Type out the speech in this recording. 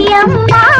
మరియమ్మా